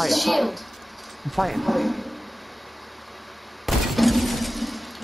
fighting. shield. I'm fighting.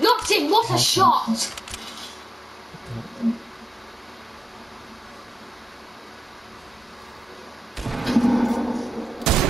Knocked him, what a shot!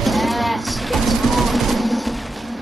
Yes, get on.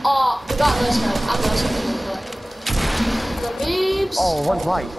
Oh, we got those guys. I'm those guys. The memes. Oh, one's right.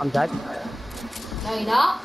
I'm dead. No, you're not.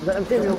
Is that Imperial?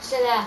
Stay there.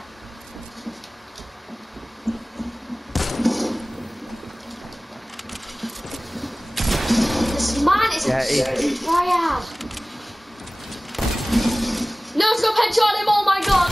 This man is Yeah, a he- Brian. No, it's got headshot him. Oh my god.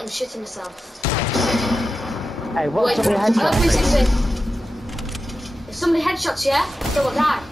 I'm shitting myself. Hey, what's Wait, somebody I got headshot? 360. If somebody headshots yeah? still will die.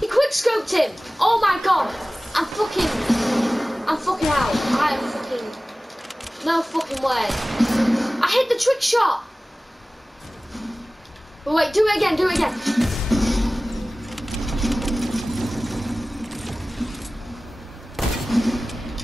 He quick scoped him. Oh my god. I'm fucking. I'm fucking out. I am fucking. No fucking way. I hit the trick shot. But wait, do it again, do it again.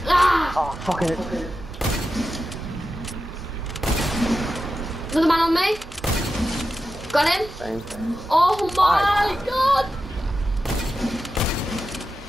Ah! Oh, fucking. Another man on me. Got him. Same. Oh my god!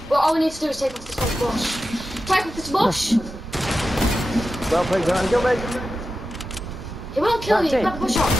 Well, all we need to do is take off this whole bush. Take off this bush! Well played, Grant. Kill me. He won't kill you, That's you it. got the bush off.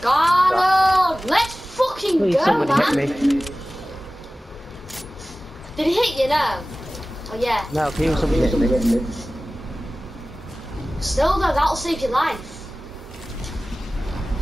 Got him! Let's fucking Please, go, man! hit me. Did he hit you? No. Oh yeah. No, please, somebody hit me. Still though, that'll save your life.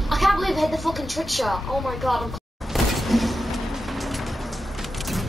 I can't believe I hit the fucking trick shot. Oh my god, I'm...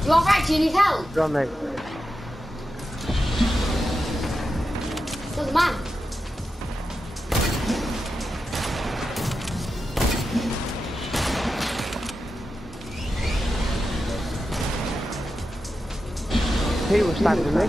You alright? Do you need help? On, mate. There's a man. He was standing me.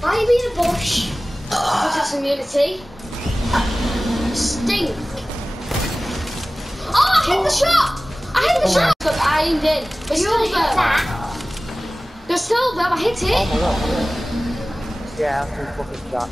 Why are you being a bush? Protest immunity. Stink. Oh, I hit the shot! I hit the shot! Look, I aimed in. But still though. There's still though, I hit Oh it. my god. Yeah, that's a fucking shot.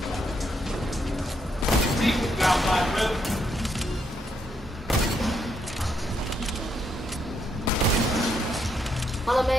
Follow me.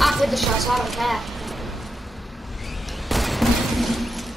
I've hit the shot, so I don't care.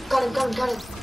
Got him, got him, got him.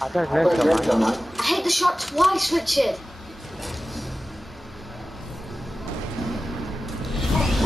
I don't know. I hit the shot twice, Richard.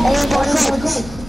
Oh my god!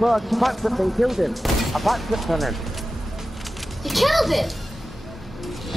Well, I backflipped and killed him. I backflipped on him. You killed him.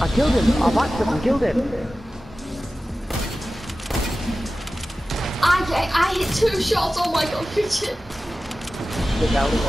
I killed him. I backflipped and killed him. I, I, I hit two shots. Oh my god, Richard. Good now, good.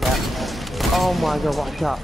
Yeah. Oh my god, what a shot.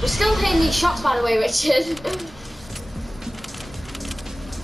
We're still hitting these shots, by the way, Richard.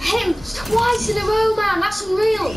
Hit him twice in a row, man. That's unreal.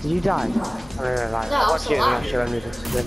Did you die? Oh, no, no, right. No, I'm Watch still you and I'll alive.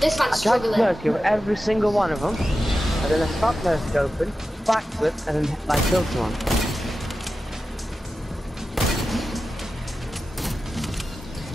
This man's I struggling. kill every single one of them, and then I stopped nurse open, backflip, and then like killed someone.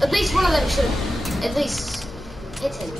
At least one of them should at least hit him.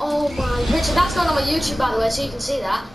oh my, Richard, that's going on my YouTube, by the way, so you can see that.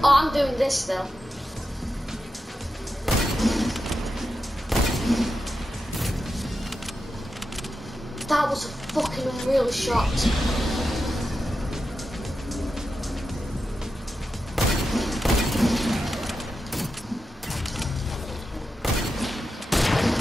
Oh, I'm doing this still. That was a fucking unreal shot.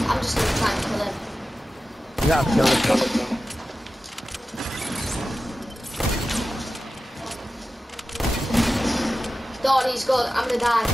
I'm just gonna try and kill him. You gotta kill this one. God, he's good. I'm gonna die.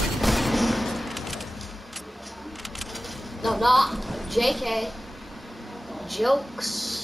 No, not. JK. Jokes.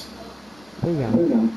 There you go.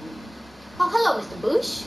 Oh, hello, Mr. Bush.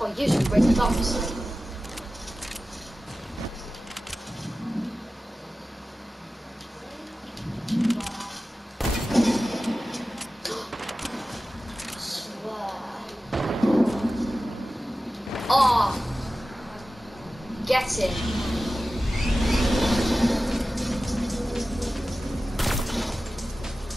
Oh, you should break the obviously.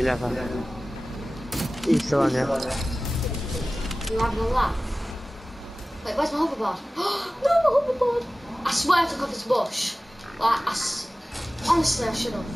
You never. He's still on there. You having a laugh? Wait, where's my hoverboard? no, my hoverboard! I swear I took off his bush. Like, I s- honestly, I should have.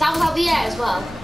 That was out the air as well.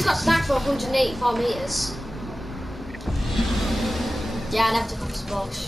Who's got sniped for 184 meters? Yeah, I never took off his bush.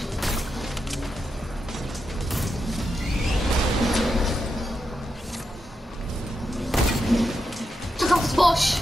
Took off his bush.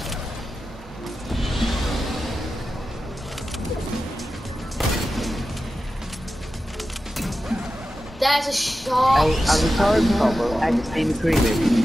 There's a shot. Hey, I'm sorry, Pablo. I just need creamy.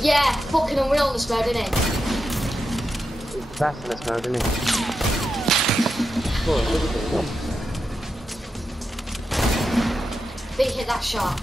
Yeah, fucking unrealness mode, innit? That's in this mode, isn't? Cool. Big hit that shot.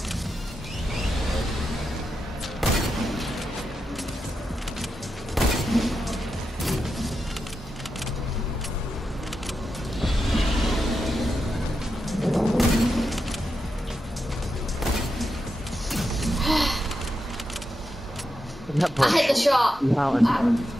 I hit the shot. Mountain. Um,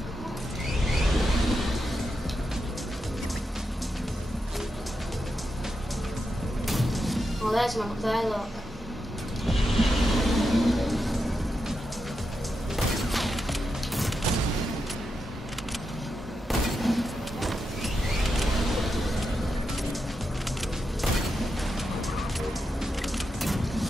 there, look.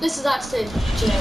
This is actually a joke.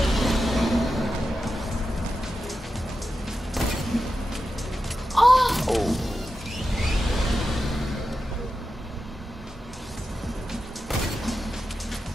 Oh.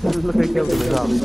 Look, I killed him as.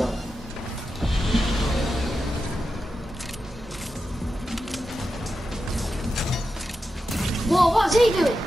Whoa, what's he doing?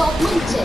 Old monkey.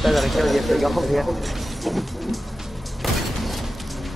They're gonna kill you if they up here.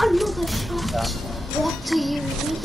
Another shot. What do you mean?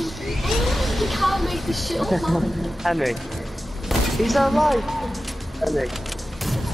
You can't make this shit up, man. Henry. He's alive! Henry.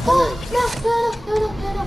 Oh, no, no, no, no, no, no.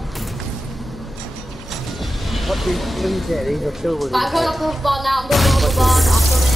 What do you do there? He's a silver. Right, I'm going up the bar now. I'm going up the bar.